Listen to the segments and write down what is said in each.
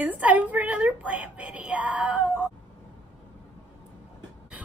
It's time for another plant video.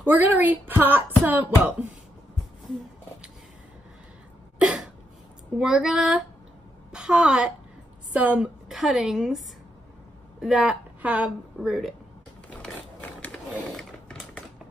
We're gonna repot some, well, we're gonna pot some cuttings that have rooted.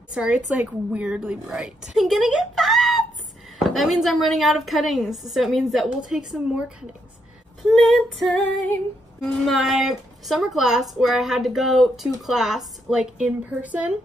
Sorry, it's like weirdly bright. I'm gonna get pots! That means I'm running out of cuttings, so it means that we'll take some more cuttings. Plant time! My summer class, where I had to go to class, like in person,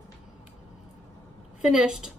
finished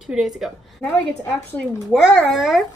two days ago. Now I get to actually work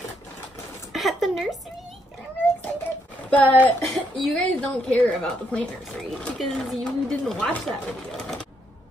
at the nursery. I'm really excited. But you guys don't care about the plant nursery because you didn't watch that video.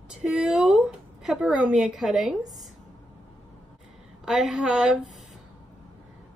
Two peperomia cuttings. I have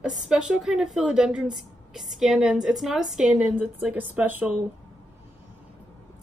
a special kind of philodendron scandens. It's not a scandens, it's like a special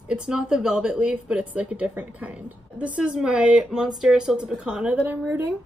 it's not the velvet leaf, but it's like a different kind. This is my Monstera siltepecana that I'm rooting.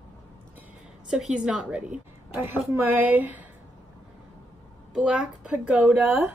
So he's not ready. I have my Black Pagoda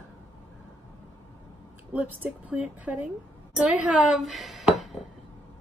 lipstick plant cutting. Then I have,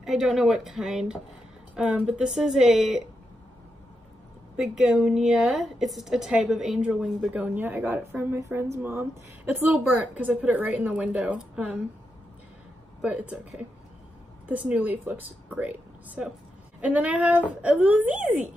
I don't know what kind, um, but this is a begonia. It's a type of angel wing begonia. I got it from my friend's mom. It's a little burnt because I put it right in the window, um, but it's okay. This new leaf looks great, so. And then I have a little ZZ.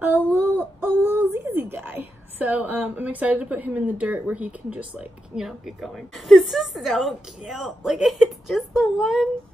A little, a little ZZ guy. So um, I'm excited to put him in the dirt where he can just like, you know, get going. This is so cute. Like it's just the one,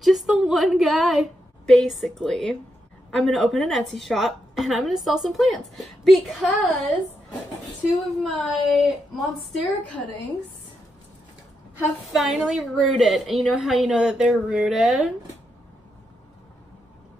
just the one guy. Basically, I'm gonna open an Etsy shop and I'm gonna sell some plants because two of my Monstera cuttings have finally rooted. And you know how you know that they're rooted?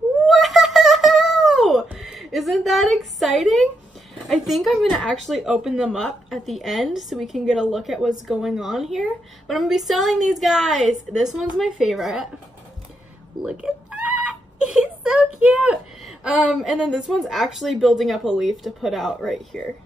Wow! Isn't that exciting? I think I'm gonna actually open them up at the end so we can get a look at what's going on here. But I'm gonna be selling these guys. This one's my favorite. Look at that! He's so cute! Um, and then this one's actually building up a leaf to put out right here.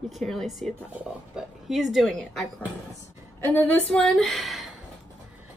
You can't really see it that well, but he's doing it, I promise. And then this one,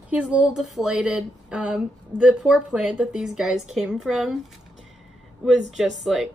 he's a little deflated. Um, the poor plant that these guys came from was just like,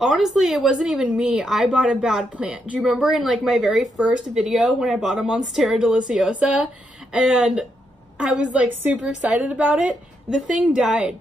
honestly, it wasn't even me. I bought a bad plant. Do you remember in like my very first video when I bought a Monstera deliciosa and I was like super excited about it? The thing died.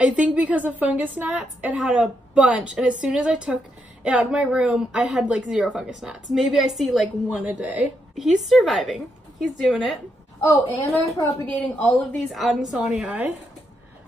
I think because of fungus gnats, it had a bunch. And as soon as I took it out of my room, I had like zero fungus gnats. Maybe I see like one a day. He's surviving. He's doing it. Oh, and I'm propagating all of these Adansonii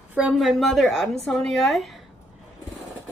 from my mother Adansonii.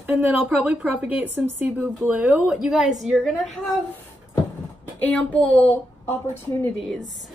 And then I'll probably propagate some Cebu Blue. You guys, you're gonna have ample opportunities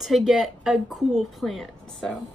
to get a cool plant, so.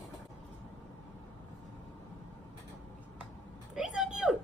He's so cute!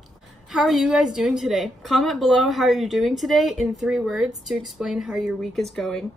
How are you guys doing today? Comment below how are you're doing today in three words to explain how your week is going.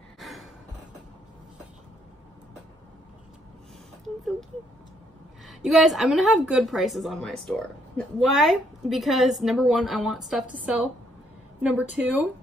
You guys, I'm gonna have good prices on my store. Why? Because number one, I want stuff to sell. Number two,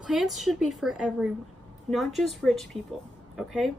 plants should be for everyone, not just rich people, okay?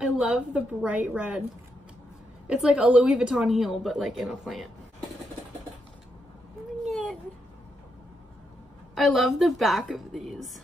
I love the bright red. It's like a Louis Vuitton heel, but like in a plant. I love the back of these.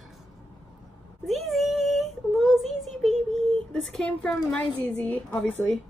ZZ! Little ZZ baby! This came from my ZZ, obviously.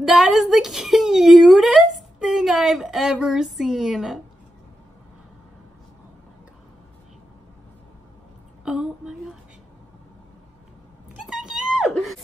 That is the cutest thing I've ever seen. Oh my gosh. Oh It's so cute!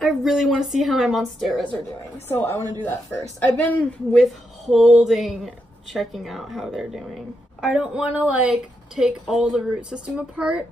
I really want to see how my Monsteras are doing, so I want to do that first. I've been withholding checking out how they're doing. I don't want to like take all the root system apart,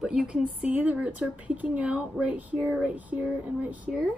but you can see the roots are peeking out right here, right here, and right here.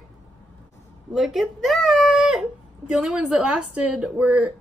Look at that! The only ones that lasted were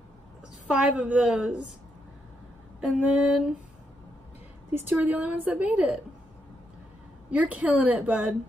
five of those. And then these two are the only ones that made it. You're killing it, bud.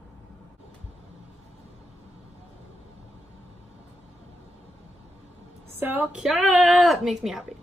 So cute! Makes me happy.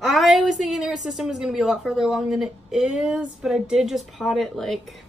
I was thinking their system was going to be a lot further along than it is, but I did just pot it like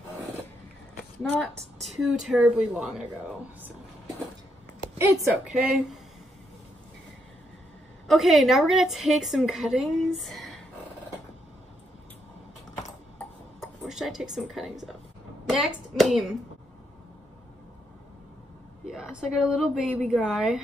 not too terribly long ago. So it's okay. Okay, now we're going to take some cuttings. Where should I take some cuttings of? Next meme. Yes, I got a little baby guy.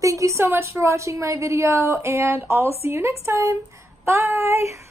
Thank you so much for watching my video, and I'll see you next time. Bye!